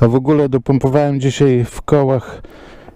A w ogóle dopompowałem dzisiaj w kołach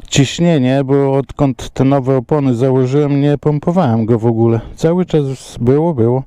ciśnienie, bo odkąd te nowe opony założyłem, nie pompowałem go w ogóle. Cały czas było, było.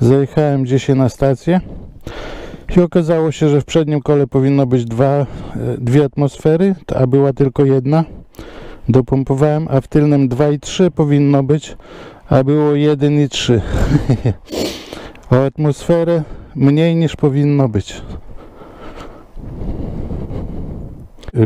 Zajechałem dzisiaj na stację i okazało się, że w przednim kole powinno być dwa, e, dwie atmosfery, a była tylko jedna. Dopompowałem, a w tylnym 2,3 powinno być, a było 1,3. o atmosferę mniej niż powinno być.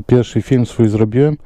Pierwszy film swój zrobiłem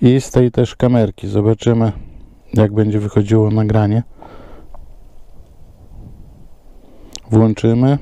i z tej też kamerki. Zobaczymy, jak będzie wychodziło nagranie. Włączymy.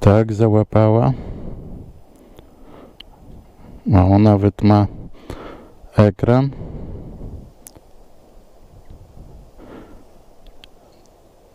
Tak, załapała. On nawet ma ekran.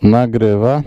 Nagrywa.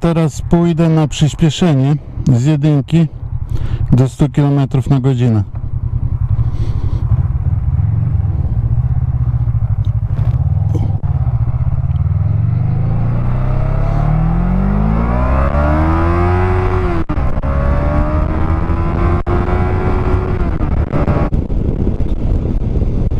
Teraz pójdę na przyspieszenie z jedynki do 100 km na godzinę.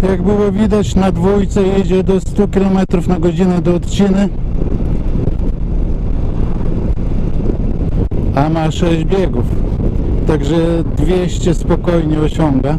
Jak było widać na dwójce jedzie do 100 km na godzinę do odciny. A ma 6 biegów. Także 200 spokojnie osiąga.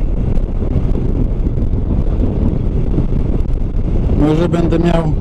Może będę miał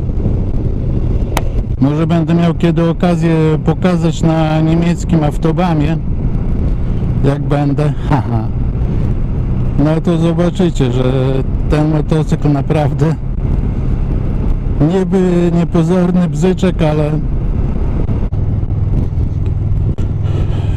może będę miał kiedy okazję pokazać na niemieckim autobamie jak będę. Haha. No to zobaczycie, że ten motocykl naprawdę niby niepozorny bzyczek, ale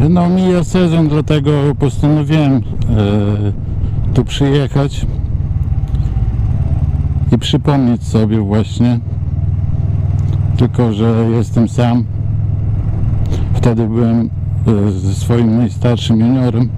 no mija sezon, dlatego postanowiłem e, tu przyjechać i przypomnieć sobie właśnie tylko, że jestem sam. Wtedy byłem e, ze swoim najstarszym juniorem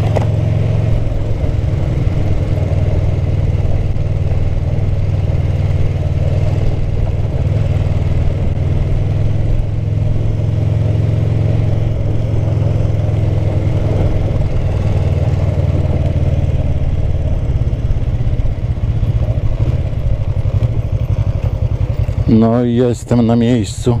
No i jestem na miejscu.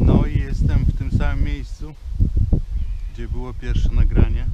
No i jestem w tym samym miejscu, gdzie było pierwsze nagranie.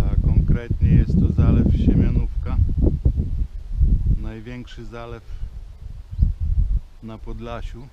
A konkretnie jest to zalew Siemianówka największy zalew na Podlasiu.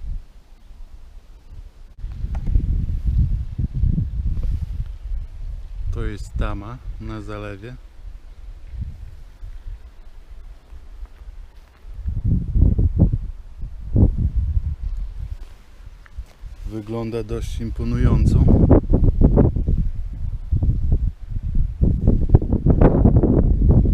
To jest tama na zalewie. Wygląda dość imponująco.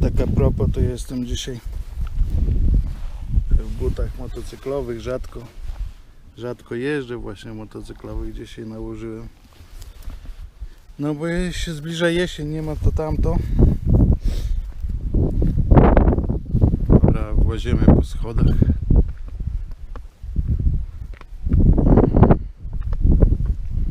Tak a propos, to jestem dzisiaj w butach motocyklowych. Rzadko, rzadko jeżdżę właśnie motocyklowych. Dzisiaj nałożyłem. No bo się zbliża jesień, nie ma to tamto. Dobra, włazimy po schodach.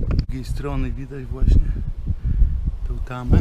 Z drugiej strony widać właśnie tą tamę.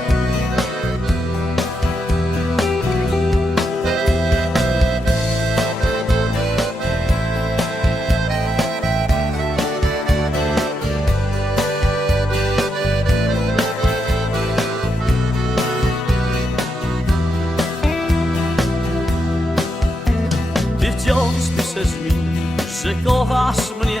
Że kochasz mnie,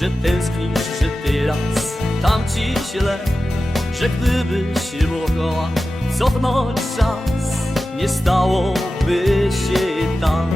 że tęsknisz, że teraz tam ci źle, że gdybyś mogła cofnąć czas, nie stałoby się tak.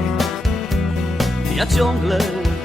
Ja ciągle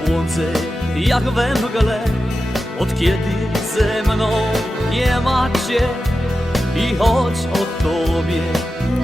błądzę jak we mgle Od kiedy ze mną nie ma cię I choć o tobie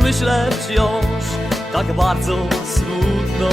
myślę wciąż Tak bardzo smutno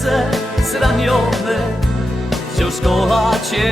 serce zranione wciąż kocha Cię.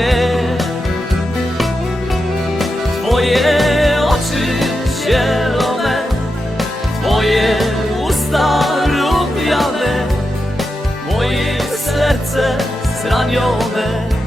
Twoje oczy zielone, Twoje usta rumiane, moje serce zranione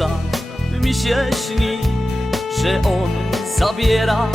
nocach mi się śni, że on zabiera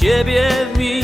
siebie mi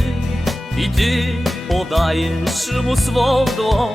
i ty podajesz mu swą dłoń,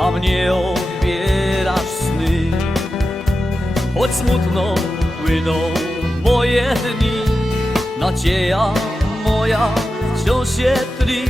a mnie odbierasz sny. Choć smutno płyną moje dni, nadzieja moja wciąż się tli,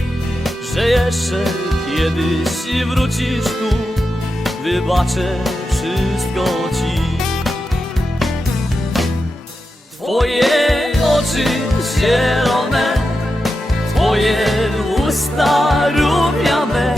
że jeszcze kiedyś wrócisz tu, wybaczę wszystko ci. Twoje oczy zielone Twoje usta rumiane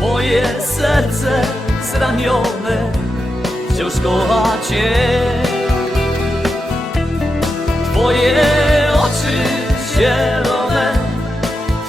Moje serce zranione Wciąż kocha Cię. Twoje oczy zielone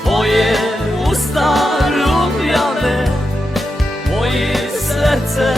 Twoje usta rumiane Moje serce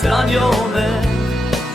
zranione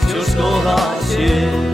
Wciąż kocha Cię.